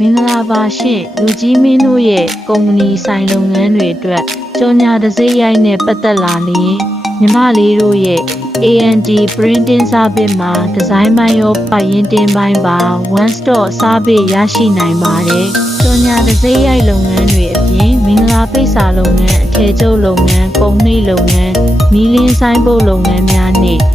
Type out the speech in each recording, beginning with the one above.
မင်္ဂလာပါရှင်လူကြီးမင်းတို့ရဲ့ကုမ္ပဏီဆိုင်လုပ်ငန်းတွေအတွက်ကြော်ညာတစ်စိမ့်ရိုက်နဲ့ပတ်သက်လာလျင်ညီမလေးတို့ရဲ့ AND Printing Service မှာဒီဇိုင်းပိုင်းရောပတ်ရင်တင်ပိုင်းပါ one stop service ရရှိနိုင်ပါတယ်ကြော်ညာတစ်စိမ့်ရိုက်လုပ်ငန်းတွေအပြင်မင်္ဂလာပိတ်စာလုပ်ငန်းအထည်ချုပ်လုပ်ငန်းပုံနှိပ်လုပ်ငန်းမီးလင်းဆိုင်ပုတ်လုပ်ငန်းများနှင့်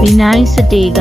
B9 စတေက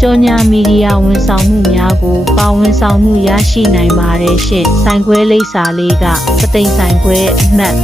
ကြောညာမီဒီယာဝန်ဆောင်မှုများကိုပါဝင်ဆောင်မှုရရှိနိုင်ပါတယ်ရှင့်။ဆိုင်ခွဲလိပ်စာလေးကပသိမ်ဆိုင်ခွဲအမှတ်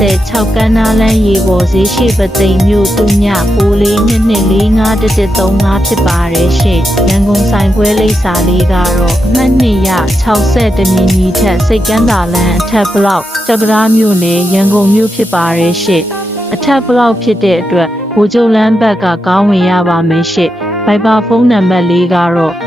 86ကန်းနာလန်းရေပေါ်ဈေးရှိပသိမ်မြို့တူညပိုးလေး2245ဖြစ်ပါတယ်ရှင့်။ရန်ကုန်ဆိုင်ခွဲလိပ်စာလေးကတော့အမှတ်2ရ60တမြင်းကြီးထက်စိတ်ကန်းသာလန်းအထက်ဘလောက်စပရားမြို့နယ်ရန်ကုန်မြို့ဖြစ်ပါတယ်ရှင့်။အထက်ဘလောက်ဖြစ်တဲ့အတွက်ဘူကျုံလန်းဘက်ကကောင်းဝင်ရပါမယ်ရှင့်။ ဘိုင်ဘာဖုန်းနံပါတ်လေးကတော့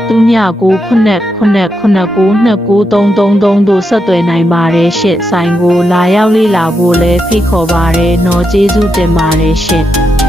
399999293333တို့ဆက်သွယ်နိုင်ပါတယ်ရှင့်။ဆိုင်ကိုလာရောက်လေ့လာဖို့လည်းဖိတ်ခေါ်ပါတယ်။နော်ကျေးဇူးတင်ပါတယ်ရှင့်။